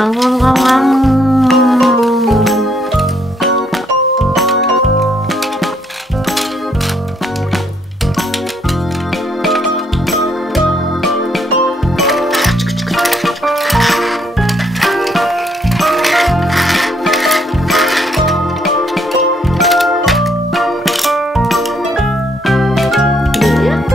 Vam vam vam vam.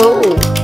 soul.